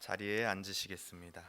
자리에 앉으시겠습니다.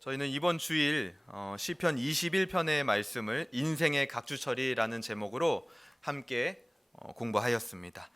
저희는 이번 주일 어, 시편 21편의 말씀을 인생의 각주처리라는 제목으로 함께 어, 공부하였습니다.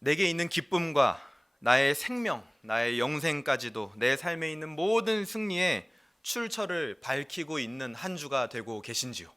내게 있는 기쁨과 나의 생명, 나의 영생까지도 내 삶에 있는 모든 승리의 출처를 밝히고 있는 한 주가 되고 계신지요.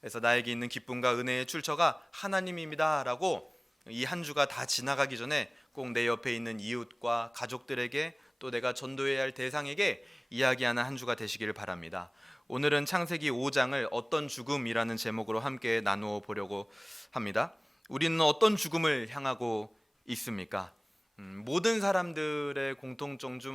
그래서 나에게 있는 기쁨과 은혜의 출처가 하나님입니다라고 이 한 주가 다 지나가기 전에 꼭 내 옆에 있는 이웃과 가족들에게 또 내가 전도해야 할 대상에게 이야기하는 한 주가 되시기를 바랍니다. 오늘은 창세기 5장을 어떤 죽음이라는 제목으로 함께 나누어 보려고 합니다. 우리는 어떤 죽음을 향하고 있습니까? 음, 모든 사람들의 공통점 중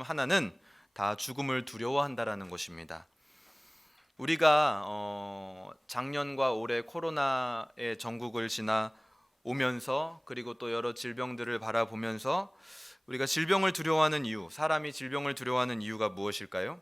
하나는 다 죽음을 두려워한다라는 것입니다. 우리가 어, 작년과 올해 코로나의 전국을 지나 오면서 그리고 또 여러 질병들을 바라보면서 우리가 질병을 두려워하는 이유, 사람이 질병을 두려워하는 이유가 무엇일까요?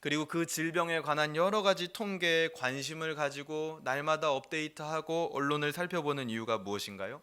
그리고 그 질병에 관한 여러 가지 통계에 관심을 가지고 날마다 업데이트하고 언론을 살펴보는 이유가 무엇인가요?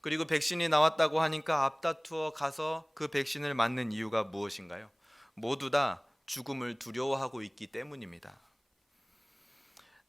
그리고 백신이 나왔다고 하니까 앞다투어 가서 그 백신을 맞는 이유가 무엇인가요? 모두 다 죽음을 두려워하고 있기 때문입니다.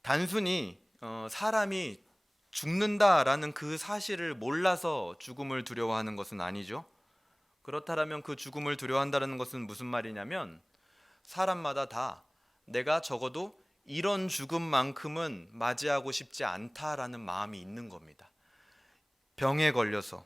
단순히 어, 사람이 죽는다라는 그 사실을 몰라서 죽음을 두려워하는 것은 아니죠. 그렇다면 그 죽음을 두려워한다는 것은 무슨 말이냐면 사람마다 다 내가 적어도 이런 죽음만큼은 맞이하고 싶지 않다라는 마음이 있는 겁니다. 병에 걸려서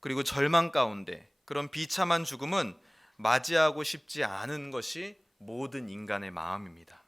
그리고 절망 가운데 그런 비참한 죽음은 맞이하고 싶지 않은 것이 모든 인간의 마음입니다.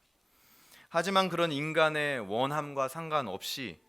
하지만 그런 인간의 원함과 상관없이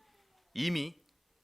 이미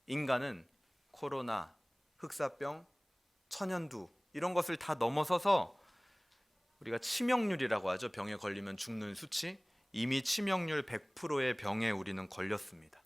인간은 코로나, 흑사병, 천연두 이런 것을 다 넘어서서 우리가 치명률이라고 하죠. 병에 걸리면 죽는 수치 이미 치명률 100%의 병에 우리는 걸렸습니다.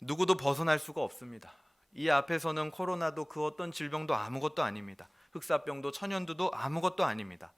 누구도 벗어날 수가 없습니다. 이 앞에서는 코로나도 그 어떤 질병도 아무것도 아닙니다. 흑사병도 천연두도 아무것도 아닙니다.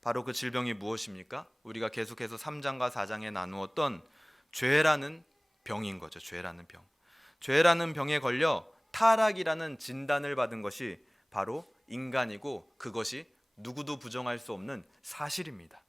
바로 그 질병이 무엇입니까? 우리가 계속해서 3장과 4장에 나누었던 죄라는 병인 거죠. 죄라는 병. 죄라는 병에 걸려 타락이라는 진단을 받은 것이 바로 인간이고 그것이 누구도 부정할 수 없는 사실입니다.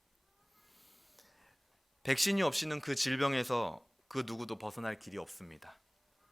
백신이 없이는 그 질병에서 그 누구도 벗어날 길이 없습니다.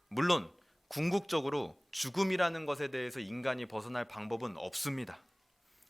물론 궁극적으로 죽음이라는 것에 대해서 인간이 벗어날 방법은 없습니다.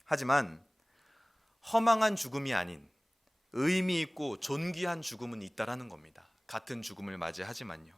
하지만 허망한 죽음이 아닌 의미 있고 존귀한 죽음은 있다라는 겁니다. 같은 죽음을 맞이하지만요.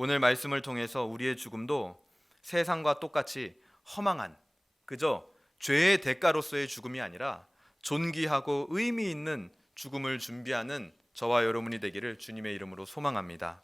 오늘 말씀을 통해서 우리의 죽음도 세상과 똑같이 허망한 그저 죄의 대가로서의 죽음이 아니라 존귀하고 의미 있는 죽음을 준비하는 저와 여러분이 되기를 주님의 이름으로 소망합니다.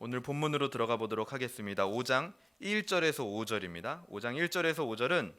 오늘 본문으로 들어가 보도록 하겠습니다. 5장 1절에서 5절입니다. 5장 1절에서 5절은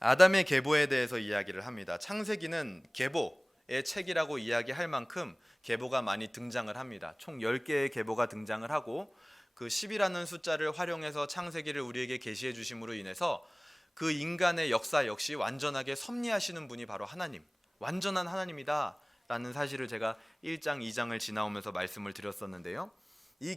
아담의 계보에 대해서 이야기를 합니다. 창세기는 계보의 책이라고 이야기할 만큼 계보가 많이 등장을 합니다. 총 10개의 계보가 등장을 하고 그 10이라는 숫자를 활용해서 창세기를 우리에게 계시해 주심으로 인해서 그 인간의 역사 역시 완전하게 섭리하시는 분이 바로 하나님, 완전한 하나님이다 라는 사실을 제가 1장, 2장을 지나오면서 말씀을 드렸었는데요. 이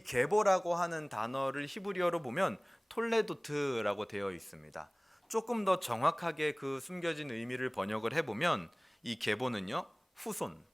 계보라고 하는 단어를 히브리어로 보면 톨레도트라고 되어 있습니다. 조금 더 정확하게 그 숨겨진 의미를 번역을 해보면 이 계보는요 후손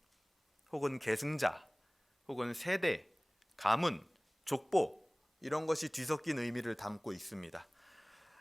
혹은 계승자 혹은 세대 가문 족보 이런 것이 뒤섞인 의미를 담고 있습니다.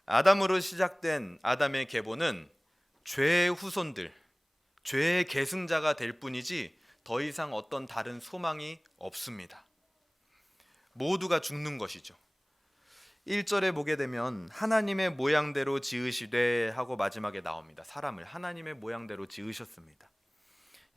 아담으로 시작된 아담의 계보는 죄의 후손들, 죄의 계승자가 될 뿐이지 더 이상 어떤 다른 소망이 없습니다. 모두가 죽는 것이죠. 1절에 보게 되면 하나님의 모양대로 지으시되 하고 마지막에 나옵니다. 사람을 하나님의 모양대로 지으셨습니다.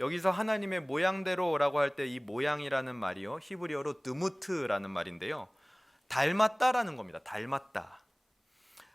여기서 하나님의 모양대로라고 할 때 이 모양이라는 말이요. 히브리어로 드무트라는 말인데요. 닮았다라는 겁니다. 닮았다.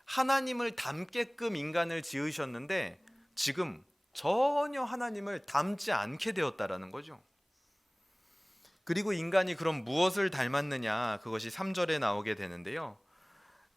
하나님을 닮게끔 인간을 지으셨는데 지금 전혀 하나님을 닮지 않게 되었다라는 거죠. 그리고 인간이 그럼 무엇을 닮았느냐? 그것이 3절에 나오게 되는데요.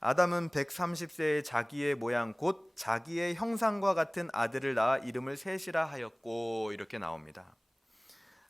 아담은 130세의 자기의 모양 곧 자기의 형상과 같은 아들을 낳아 이름을 셋이라 하였고 이렇게 나옵니다.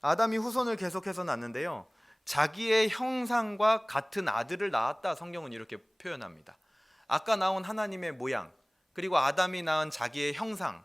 아담이 후손을 계속해서 낳는데요. 자기의 형상과 같은 아들을 낳았다 성경은 이렇게 표현합니다. 아까 나온 하나님의 모양 그리고 아담이 낳은 자기의 형상.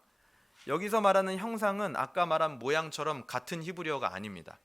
여기서 말하는 형상은 아까 말한 모양처럼 같은 히브리어가 아닙니다.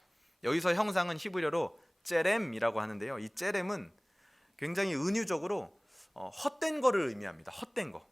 여기서 형상은 히브리어로 째렘이라고 하는데요. 이 째렘은 굉장히 은유적으로 어, 헛된 거를 의미합니다. 헛된 거.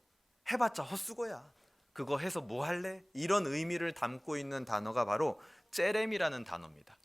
해봤자 헛수고야. 그거 해서 뭐 할래? 이런 의미를 담고 있는 단어가 바로 째렘이라는 단어입니다.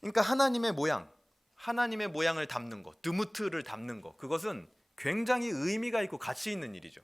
그러니까 하나님의 모양, 하나님의 모양을 담는 것, 드무트를 담는 것, 그것은 굉장히 의미가 있고 가치 있는 일이죠.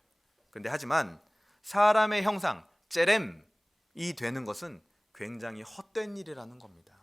근데 하지만 사람의 형상, 째렘이 되는 것은 굉장히 헛된 일이라는 겁니다.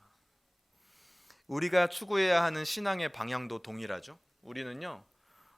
우리가 추구해야 하는 신앙의 방향도 동일하죠. 우리는요,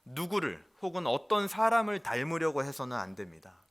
누구를 혹은 어떤 사람을 닮으려고 해서는 안 됩니다.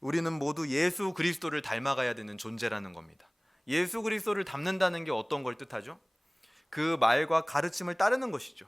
우리는 모두 예수 그리스도를 닮아가야 되는 존재라는 겁니다. 예수 그리스도를 닮는다는 게 어떤 걸 뜻하죠? 그 말과 가르침을 따르는 것이죠.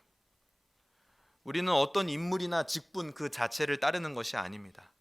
우리는 어떤 인물이나 직분 그 자체를 따르는 것이 아닙니다.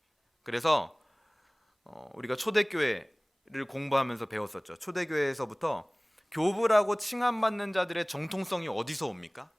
그래서 어, 우리가 초대교회를 공부하면서 배웠었죠. 초대교회에서부터 교부라고 칭함받는 자들의 정통성이 어디서 옵니까?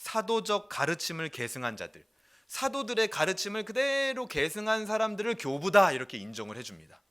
사도적 가르침을 계승한 자들, 사도들의 가르침을 그대로 계승한 사람들을 교부다 이렇게 인정을 해줍니다.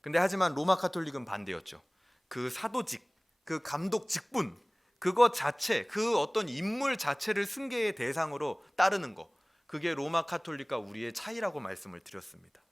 근데 하지만 로마 카톨릭은 반대였죠. 그 사도직, 그 감독 직분, 그것 자체, 그 어떤 인물 자체를 승계의 대상으로 따르는 것, 그게 로마 카톨릭과 우리의 차이라고 말씀을 드렸습니다.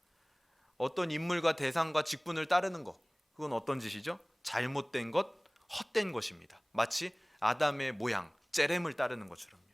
어떤 인물과 대상과 직분을 따르는 것, 그건 어떤 짓이죠? 잘못된 것, 헛된 것입니다. 마치 아담의 모양, 째렘을 따르는 것처럼요.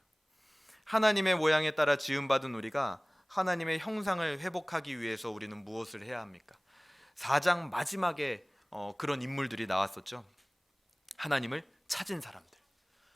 하나님의 모양에 따라 지음받은 우리가 하나님의 형상을 회복하기 위해서 우리는 무엇을 해야 합니까? 4장 마지막에 어, 그런 인물들이 나왔었죠. 하나님을 찾은 사람들.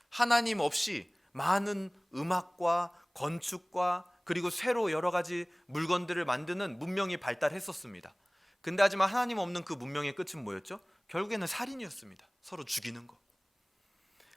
하나님 없이 많은 음악과 건축과 그리고 새로 여러 가지 물건들을 만드는 문명이 발달했었습니다. 근데 하지만 하나님 없는 그 문명의 끝은 뭐였죠? 결국에는 살인이었습니다. 서로 죽이는 거.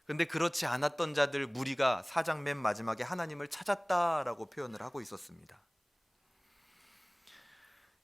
근데 그렇지 않았던 자들 무리가 사장 맨 마지막에 하나님을 찾았다라고 표현을 하고 있었습니다.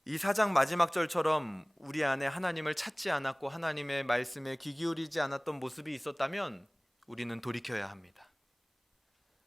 이 사장 마지막 절처럼 우리 안에 하나님을 찾지 않았고 하나님의 말씀에 귀 기울이지 않았던 모습이 있었다면 우리는 돌이켜야 합니다.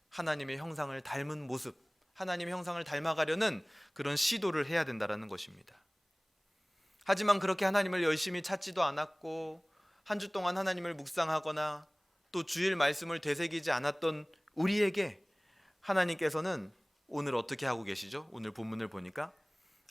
하나님의 형상을 닮은 모습, 하나님의 형상을 닮아가려는 그런 시도를 해야 된다라는 것입니다. 하지만 그렇게 하나님을 열심히 찾지도 않았고 한 주 동안 하나님을 묵상하거나 또 주일 말씀을 되새기지 않았던 우리에게 하나님께서는 오늘 어떻게 하고 계시죠? 오늘 본문을 보니까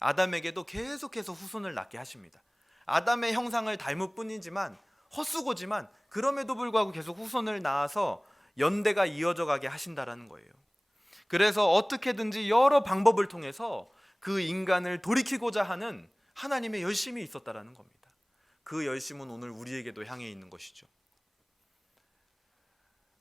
아담에게도 계속해서 후손을 낳게 하십니다. 아담의 형상을 닮을 뿐이지만 헛수고지만 그럼에도 불구하고 계속 후손을 낳아서 연대가 이어져 가게 하신다라는 거예요. 그래서 어떻게든지 여러 방법을 통해서 그 인간을 돌이키고자 하는 하나님의 열심이 있었다라는 겁니다. 그 열심은 오늘 우리에게도 향해 있는 것이죠.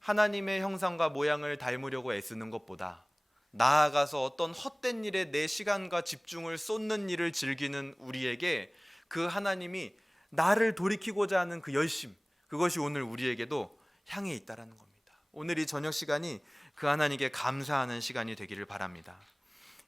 하나님의 형상과 모양을 닮으려고 애쓰는 것보다 나아가서 어떤 헛된 일에 내 시간과 집중을 쏟는 일을 즐기는 우리에게 그 하나님이 나를 돌이키고자 하는 그 열심 그것이 오늘 우리에게도 향해 있다라는 겁니다. 오늘 이 저녁 시간이 그 하나님께 감사하는 시간이 되기를 바랍니다.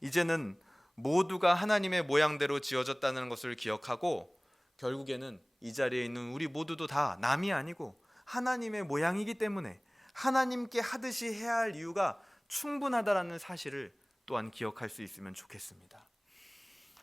이제는 모두가 하나님의 모양대로 지어졌다는 것을 기억하고 결국에는 이 자리에 있는 우리 모두도 다 남이 아니고 하나님의 모양이기 때문에 하나님께 하듯이 해야 할 이유가 충분하다라는 사실을 또한 기억할 수 있으면 좋겠습니다.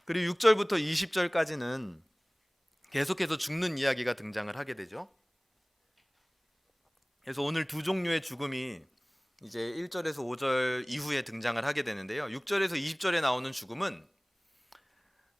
그리고 6절부터 20절까지는 계속해서 죽는 이야기가 등장을 하게 되죠. 그래서 오늘 두 종류의 죽음이 이제 1절에서 5절 이후에 등장을 하게 되는데요. 6절에서 20절에 나오는 죽음은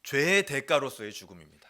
죄의 대가로서의 죽음입니다.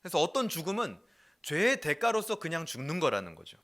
그래서 어떤 죽음은 죄의 대가로서 그냥 죽는 거라는 거죠.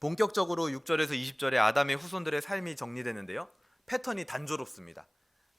본격적으로 6절에서 20절에 아담의 후손들의 삶이 정리되는데요. 패턴이 단조롭습니다.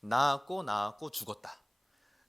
낳았고 낳았고 죽었다.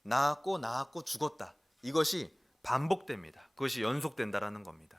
낳았고 낳았고 죽었다. 이것이 반복됩니다. 그것이 연속된다라는 겁니다.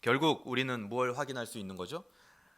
결국 우리는 뭘 확인할 수 있는 거죠?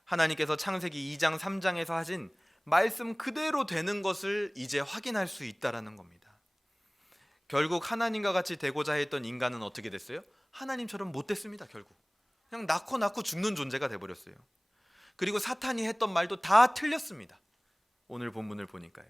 하나님께서 창세기 2장 3장에서 하신 말씀 그대로 되는 것을 이제 확인할 수 있다라는 겁니다. 결국 하나님과 같이 되고자 했던 인간은 어떻게 됐어요? 하나님처럼 못 됐습니다, 결국. 그냥 낳고 낳고 죽는 존재가 돼 버렸어요. 그리고 사탄이 했던 말도 다 틀렸습니다. 오늘 본문을 보니까요.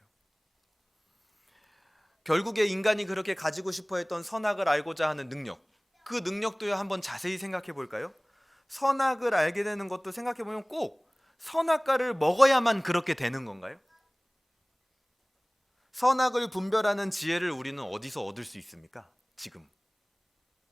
결국에 인간이 그렇게 가지고 싶어 했던 선악을 알고자 하는 능력. 그 능력도요 한번 자세히 생각해 볼까요? 선악을 알게 되는 것도 생각해 보면 꼭 선악과를 먹어야만 그렇게 되는 건가요? 선악을 분별하는 지혜를 우리는 어디서 얻을 수 있습니까? 지금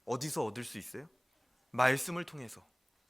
어디서 얻을 수 있어요? 말씀을 통해서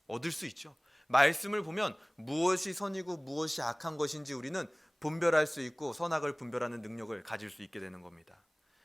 얻을 수 있죠. 말씀을 보면 무엇이 선이고 무엇이 악한 것인지 우리는 분별할 수 있고 선악을 분별하는 능력을 가질 수 있게 되는 겁니다.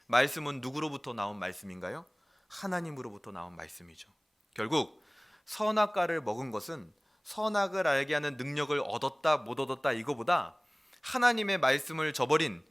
말씀은 누구로부터 나온 말씀인가요? 하나님으로부터 나온 말씀이죠. 결국 선악과를 먹은 것은 선악을 알게 하는 능력을 얻었다 못 얻었다 이거보다 하나님의 말씀을 저버린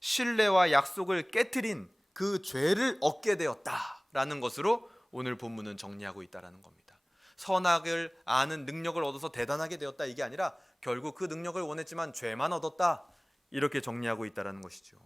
신뢰와 약속을 깨뜨린 그 죄를 얻게 되었다라는 것으로 오늘 본문은 정리하고 있다라는 겁니다. 선악을 아는 능력을 얻어서 대단하게 되었다 이게 아니라 결국 그 능력을 원했지만 죄만 얻었다 이렇게 정리하고 있다라는 것이죠.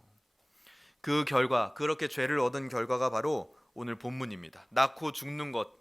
그 결과 그렇게 죄를 얻은 결과가 바로 오늘 본문입니다. 낳고 죽는 것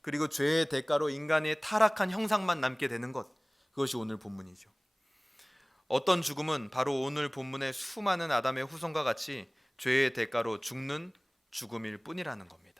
그리고 죄의 대가로 인간의 타락한 형상만 남게 되는 것 그것이 오늘 본문이죠. 어떤 죽음은 바로 오늘 본문의 수많은 아담의 후손과 같이 죄의 대가로 죽는 죽음일 뿐이라는 겁니다.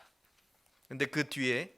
근데 그 뒤에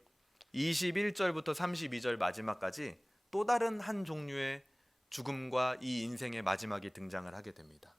21절부터 32절 마지막까지 또 다른 한 종류의 죽음과 이 인생의 마지막이 등장을 하게 됩니다.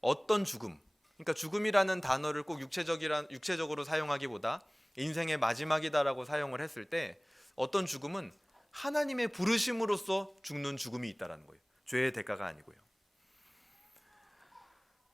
어떤 죽음? 그러니까 죽음이라는 단어를 꼭 육체적이란 육체적으로 사용하기보다 인생의 마지막이다라고 사용을 했을 때 어떤 죽음은 하나님의 부르심으로써 죽는 죽음이 있다라는 거예요. 죄의 대가가 아니고요.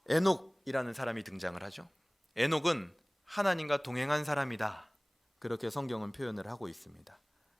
에녹이라는 사람이 등장을 하죠. 에녹은 하나님과 동행한 사람이다. 그렇게 성경은 표현을 하고 있습니다.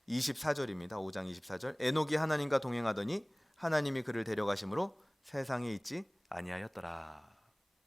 24절입니다. 5장 24절. 에녹이 하나님과 동행하더니 하나님이 그를 데려가심으로 세상에 있지 아니하였더라.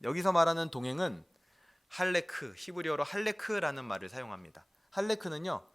여기서 말하는 동행은 할레크, 히브리어로 할레크라는 말을 사용합니다. 할레크는요.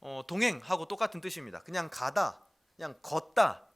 어, 동행하고 똑같은 뜻입니다. 그냥 가다, 그냥 걷다,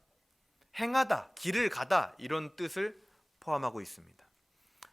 행하다, 길을 가다 이런 뜻을 포함하고 있습니다.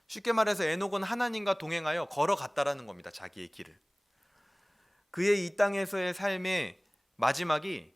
쉽게 말해서 에녹은 하나님과 동행하여 걸어갔다라는 겁니다. 자기의 길을. 그의 이 땅에서의 삶의 마지막이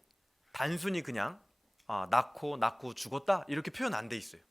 단순히 그냥 아, 낳고 낳고 죽었다 이렇게 표현 안 돼 있어요.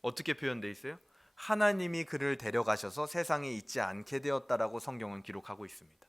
어떻게 표현돼 있어요? 하나님이 그를 데려가셔서 세상에 있지 않게 되었다라고 성경은 기록하고 있습니다.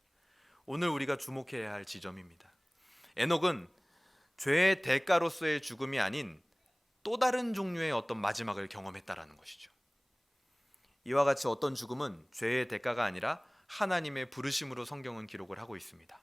오늘 우리가 주목해야 할 지점입니다. 에녹은 죄의 대가로서의 죽음이 아닌 또 다른 종류의 어떤 마지막을 경험했다라는 것이죠. 이와 같이 어떤 죽음은 죄의 대가가 아니라 하나님의 부르심으로 성경은 기록을 하고 있습니다.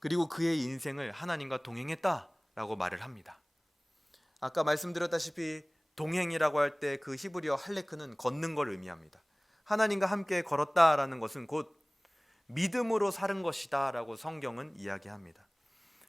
그리고 그의 인생을 하나님과 동행했다라고 말을 합니다. 아까 말씀드렸다시피 동행이라고 할 때 그 히브리어 할레크는 걷는 걸 의미합니다. 하나님과 함께 걸었다라는 것은 곧 믿음으로 사는 것이다라고 성경은 이야기합니다.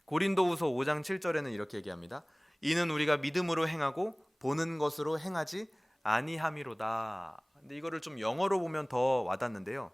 고린도후서 5장 7절에는 이렇게 얘기합니다. 이는 우리가 믿음으로 행하고 보는 것으로 행하지 아니함이로다. 근데 이거를 좀 영어로 보면 더 와닿는데요.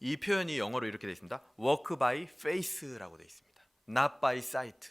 이 표현이 영어로 이렇게 되어 있습니다. Walk by faith라고 되어 있습니다. Not by sight.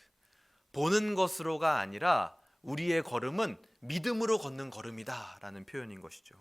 보는 것으로가 아니라 우리의 걸음은 믿음으로 걷는 걸음이다라는 표현인 것이죠.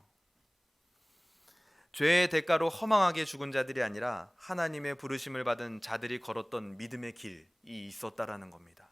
죄의 대가로 허망하게 죽은 자들이 아니라 하나님의 부르심을 받은 자들이 걸었던 믿음의 길이 있었다라는 겁니다.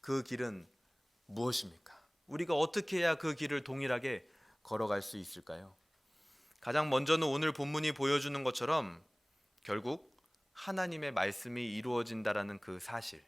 그 길은 무엇입니까? 우리가 어떻게 해야 그 길을 동일하게 걸어갈 수 있을까요? 가장 먼저는 오늘 본문이 보여주는 것처럼 결국 하나님의 말씀이 이루어진다라는 그 사실.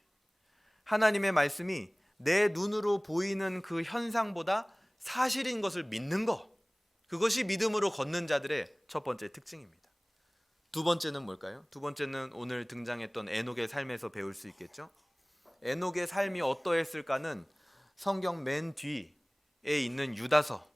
하나님의 말씀이 내 눈으로 보이는 그 현상보다 사실인 것을 믿는 것. 그것이 믿음으로 걷는 자들의 첫 번째 특징입니다. 두 번째는 뭘까요? 두 번째는 오늘 등장했던 에녹의 삶에서 배울 수 있겠죠. 에녹의 삶이 어떠했을까는 성경 맨 뒤에 있는 유다서에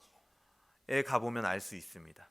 가보면 알 수 있습니다.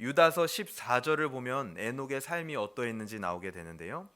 유다서 14절을 보면 에녹의 삶이 어떠했는지 나오게 되는데요.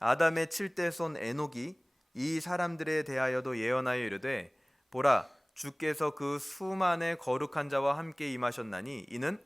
아담의 칠대 손 에녹이 이 사람들에 대하여도 예언하여 이르되 보라 주께서 그 수만의 거룩한 자와 함께 임하셨나니 이는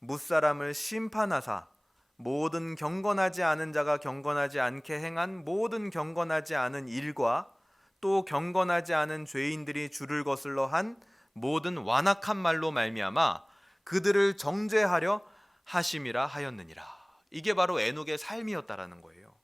무사람을 심판하사 모든 경건하지 않은 자가 경건하지 않게 행한 모든 경건하지 않은 일과 또 경건하지 않은 죄인들이 주를 거슬러 한 모든 완악한 말로 말미암아 그들을 정죄하려 하심이라 하였느니라. 이게 바로 에녹의 삶이었다라는 거예요.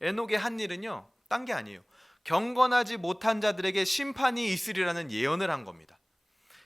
에녹의 한 일은요, 딴 게 아니에요. 경건하지 못한 자들에게 심판이 있으리라는 예언을 한 겁니다.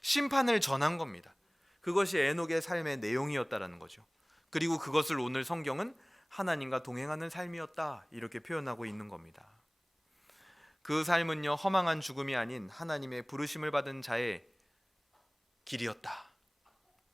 심판을 전한 겁니다. 그것이 에녹의 삶의 내용이었다라는 거죠. 그리고 그것을 오늘 성경은 하나님과 동행하는 삶이었다 이렇게 표현하고 있는 겁니다. 그 삶은요 허망한 죽음이 아닌 하나님의 부르심을 받은 자의 길이었다.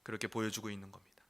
그렇게 보여주고 있는 겁니다.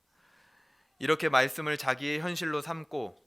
이렇게 말씀을 자기의 현실로 삼고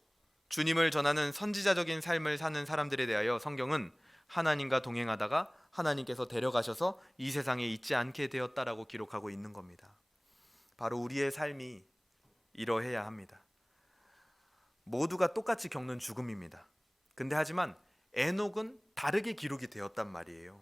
주님을 전하는 선지자적인 삶을 사는 사람들에 대하여 성경은 하나님과 동행하다가 하나님께서 데려가셔서 이 세상에 있지 않게 되었다라고 기록하고 있는 겁니다. 바로 우리의 삶이 이러해야 합니다. 모두가 똑같이 겪는 죽음입니다. 근데 하지만 에녹은 다르게 기록이 되었단 말이에요.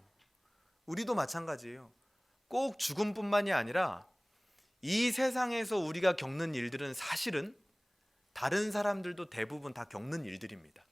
우리도 마찬가지예요. 꼭 죽음뿐만이 아니라 이 세상에서 우리가 겪는 일들은 사실은 다른 사람들도 대부분 다 겪는 일들입니다.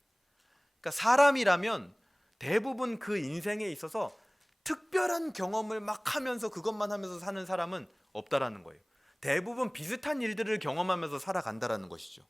그러니까 사람이라면 대부분 그 인생에 있어서 특별한 경험을 막 하면서 그것만 하면서 사는 사람은 없다라는 거예요. 대부분 비슷한 일들을 경험하면서 살아간다라는 것이죠.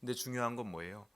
근데 중요한 건 뭐예요?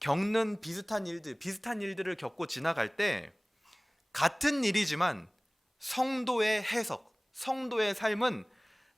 겪는 비슷한 일들, 비슷한 일들을 겪고 지나갈 때 같은 일이지만 성도의 해석, 성도의 삶은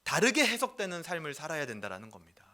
다르게 해석되는 삶을 살아야 된다라는 겁니다.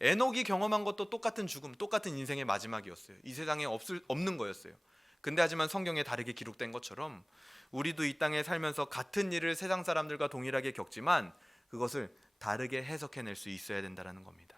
에녹이 경험한 것도 똑같은 죽음, 똑같은 인생의 마지막이었어요. 이 세상에 없을 없는 거였어요. 근데 하지만 성경에 다르게 기록된 것처럼 우리도 이 땅에 살면서 같은 일을 세상 사람들과 동일하게 겪지만 그것을 다르게 해석해낼 수 있어야 된다라는 겁니다.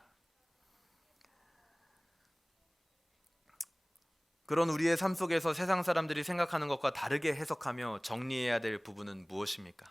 그런 우리의 삶 속에서 세상 사람들이 생각하는 것과 다르게 해석하며 정리해야 될 부분은 무엇입니까?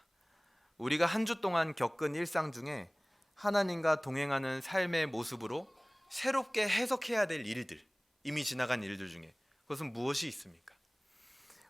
우리가 한 주 동안 겪은 일상 중에 하나님과 동행하는 삶의 모습으로 새롭게 해석해야 될 일들, 이미 지나간 일들 중에 그것은 무엇이 있습니까?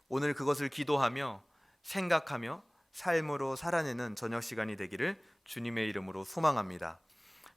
오늘 그것을 기도하며 생각하며 삶으로 살아내는 저녁 시간이 되기를 주님의 이름으로 소망합니다.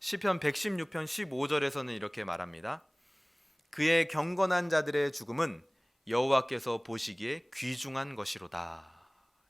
시편 116편 15절에서는 이렇게 말합니다. 그의 경건한 자들의 죽음은 여호와께서 보시기에 귀중한 것이로다.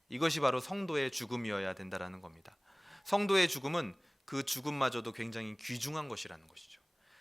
이것이 바로 성도의 죽음이어야 된다라는 겁니다. 성도의 죽음은 그 죽음마저도 굉장히 귀중한 것이라는 것이죠.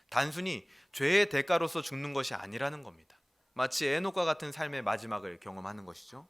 단순히 죄의 대가로서 죽는 것이 아니라는 겁니다. 마치 에녹과 같은 삶의 마지막을 경험하는 것이죠.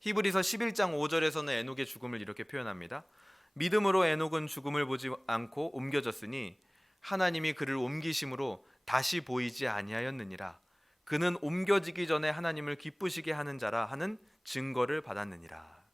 히브리서 11장 5절에서는 에녹의 죽음을 이렇게 표현합니다. 믿음으로 에녹은 죽음을 보지 않고 옮겨졌으니 하나님이 그를 옮기심으로 다시 보이지 아니하였느니라. 그는 옮겨지기 전에 하나님을 기쁘시게 하는 자라 하는 증거를 받았느니라.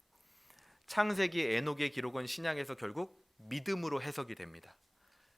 창세기 에녹의 기록은 신약에서 결국 믿음으로 해석이 됩니다.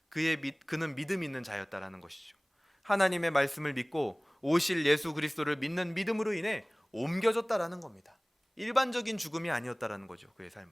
그의 믿, 그는 믿음 있는 자였다라는 것이죠. 하나님의 말씀을 믿고 오실 예수 그리스도를 믿는 믿음으로 인해 옮겨졌다라는 겁니다. 일반적인 죽음이 아니었다라는 거죠. 그의 삶은.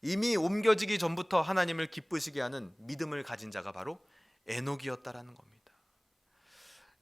이미 옮겨지기 전부터 하나님을 기쁘시게 하는 믿음을 가진 자가 바로 에녹이었다라는 겁니다.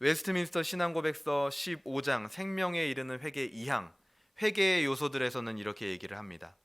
웨스트민스터 신앙고백서 15장 생명에 이르는 회개 2항 회개의 요소들에서는 이렇게 얘기를 합니다.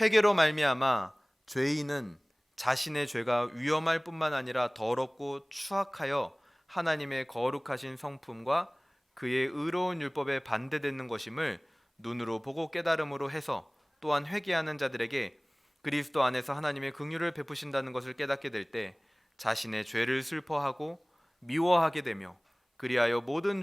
회개로 말미암아 죄인은 자신의 죄가 위험할 뿐만 아니라 더럽고 추악하여 하나님의 거룩하신 성품과 그의 의로운 율법에 반대되는 것임을 눈으로 보고 깨달음으로 해서 또한 회개하는 자들에게 그리스도 안에서 하나님의 긍휼을 베푸신다는 것을 깨닫게 될 때 자신의 죄를 슬퍼하고 미워하게 되며 그리하여 모든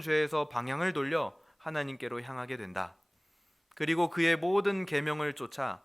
죄에서 방향을 돌려 하나님께로 향하게 된다. 그리고 그의 모든 계명을 쫓아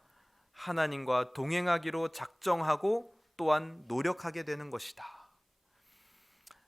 하나님과 동행하기로 작정하고 또한 노력하게 되는 것이다.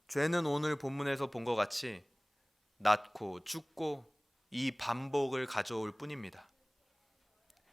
죄는 오늘 본문에서 본 것 같이 낳고 죽고 이 반복을 가져올 뿐입니다.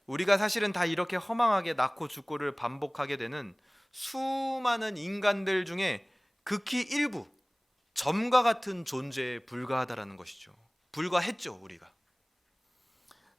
우리가 사실은 다 이렇게 허망하게 낳고 죽고를 반복하게 되는 수많은 인간들 중에 극히 일부 점과 같은 존재에 불과하다라는 것이죠. 불과했죠, 우리가.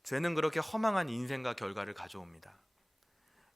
죄는 그렇게 허망한 인생과 결과를 가져옵니다.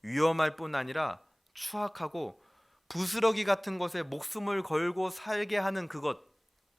위험할 뿐 아니라 추악하고 부스러기 같은 것에 목숨을 걸고 살게 하는 그것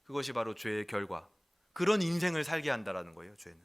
그것이 바로 죄의 결과. 그런 인생을 살게 한다라는 거예요, 죄는.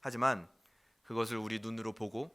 하지만 그것을 우리 눈으로 보고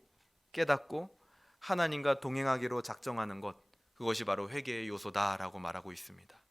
깨닫고 하나님과 동행하기로 작정하는 것 그것이 바로 회개의 요소다라고 말하고 있습니다.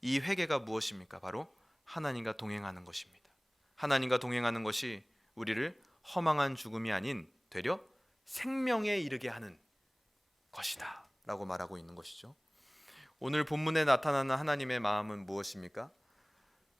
이 회개가 무엇입니까? 바로 하나님과 동행하는 것입니다. 하나님과 동행하는 것이 우리를 허망한 죽음이 아닌 되려 생명에 이르게 하는 것이다라고 말하고 있는 것이죠. 오늘 본문에 나타나는 하나님의 마음은 무엇입니까?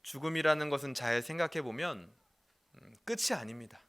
죽음이라는 것은 잘 생각해 보면 음, 끝이 아닙니다.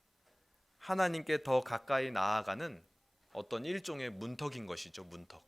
하나님께 더 가까이 나아가는 어떤 일종의 문턱인 것이죠, 문턱.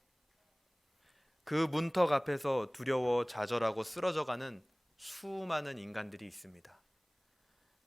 그 문턱 앞에서 두려워 좌절하고 쓰러져가는 수많은 인간들이 있습니다.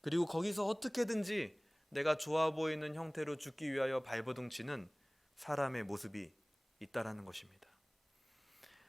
그리고 거기서 어떻게든지 내가 좋아 보이는 형태로 죽기 위하여 발버둥치는 사람의 모습이 있다라는 것입니다.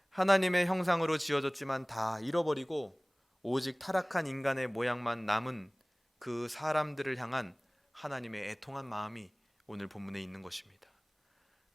하나님의 형상으로 지어졌지만 다 잃어버리고 오직 타락한 인간의 모양만 남은 그 사람들을 향한 하나님의 애통한 마음이 오늘 본문에 있는 것입니다.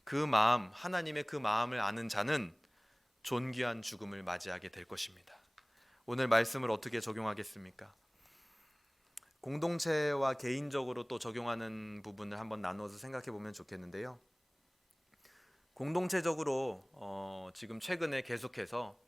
그 마음, 하나님의 그 마음을 아는 자는 존귀한 죽음을 맞이하게 될 것입니다. 오늘 말씀을 어떻게 적용하겠습니까? 공동체와 개인적으로 또 적용하는 부분을 한번 나누어서 생각해 보면 좋겠는데요. 공동체적으로 어, 지금 최근에 계속해서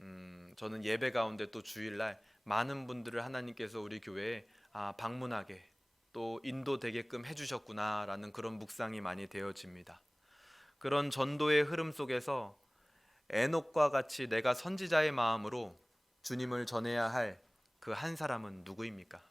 음, 저는 예배 가운데 또 주일날 많은 분들을 하나님께서 우리 교회에 아, 방문하게 또 인도되게끔 해주셨구나라는 그런 묵상이 많이 되어집니다. 그런 전도의 흐름 속에서 에녹과 같이 내가 선지자의 마음으로 주님을 전해야 할 그 한 사람은 누구입니까?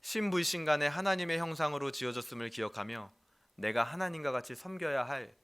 신불신간에 하나님의 형상으로 지어졌음을 기억하며 내가 하나님과 같이 섬겨야 할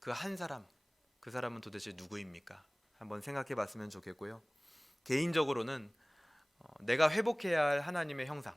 그 한 사람, 그 사람은 도대체 누구입니까? 한번 생각해 봤으면 좋겠고요. 개인적으로는 어, 내가 회복해야 할 하나님의 형상,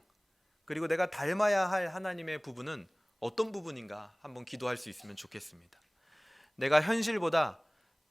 그리고 내가 닮아야 할 하나님의 부분은 어떤 부분인가 한번 기도할 수 있으면 좋겠습니다. 내가 현실보다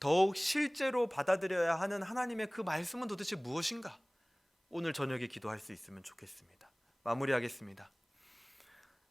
더욱 실제로 받아들여야 하는 하나님의 그 말씀은 도대체 무엇인가? 오늘 저녁에 기도할 수 있으면 좋겠습니다. 마무리하겠습니다.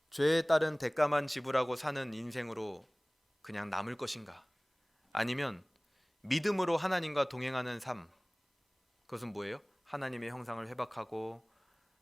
죄에 따른 대가만 지불하고 사는 인생으로 그냥 남을 것인가? 아니면 믿음으로 하나님과 동행하는 삶. 그것은 뭐예요? 하나님의 형상을 회복하고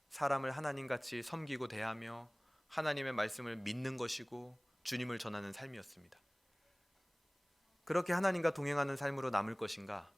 사람을 하나님 같이 섬기고 대하며 하나님의 말씀을 믿는 것이고 주님을 전하는 삶이었습니다. 그렇게 하나님과 동행하는 삶으로 남을 것인가?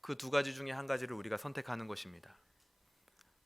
그 두 가지 중에 한 가지를 우리가 선택하는 것입니다.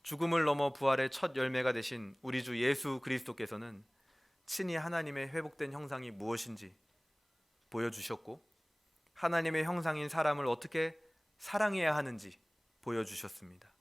죽음을 넘어 부활의 첫 열매가 되신 우리 주 예수 그리스도께서는 친히 하나님의 회복된 형상이 무엇인지 보여주셨고 하나님의 형상인 사람을 어떻게 사랑해야 하는지 보여주셨습니다.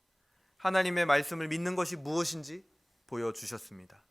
하나님의 말씀을 믿는 것이 무엇인지 보여주셨습니다.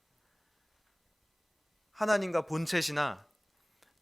하나님과 본체시나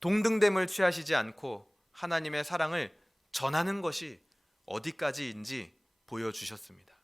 동등됨을 취하시지 않고 하나님의 사랑을 전하는 것이 어디까지인지 보여주셨습니다.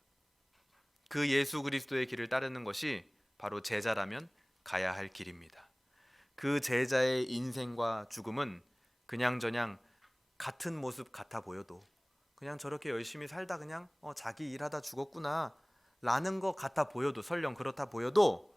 그 예수 그리스도의 길을 따르는 것이 바로 제자라면 가야 할 길입니다. 그 제자의 인생과 죽음은 그냥저냥 같은 모습 같아 보여도 그냥 저렇게 열심히 살다 그냥 어, 자기 일하다 죽었구나 라는 것 같아 보여도 설령 그렇다 보여도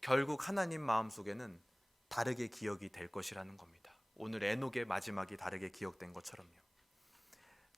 결국 하나님 마음속에는 다르게 기억이 될 것이라는 겁니다. 오늘 에녹의 마지막이 다르게 기억된 것처럼요.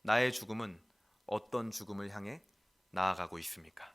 나의 죽음은 어떤 죽음을 향해 나아가고 있습니까?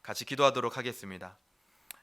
같이 기도하도록 하겠습니다.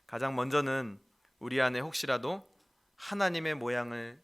가장 먼저는 우리 안에 혹시라도 하나님의 모양을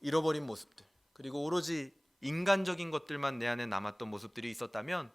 잃어버린 모습들, 그리고 오로지 인간적인 것들만 내 안에 남았던 모습들이 있었다면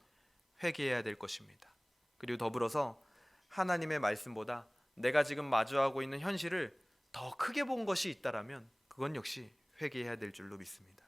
회개해야 될 것입니다. 그리고 더불어서 하나님의 말씀보다 내가 지금 마주하고 있는 현실을 더 크게 본 것이 있다라면 그건 역시 회개해야 될 줄로 믿습니다.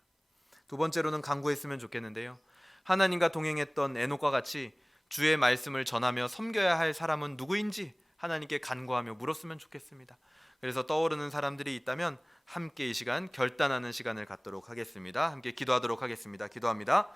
두 번째로는 강구했으면 좋겠는데요. 하나님과 동행했던 에녹과 같이 주의 말씀을 전하며 섬겨야 할 사람은 누구인지 하나님께 간구하며 물었으면 좋겠습니다. 그래서 떠오르는 사람들이 있다면 함께 이 시간 결단하는 시간을 갖도록 하겠습니다. 함께 기도하도록 하겠습니다. 기도합니다.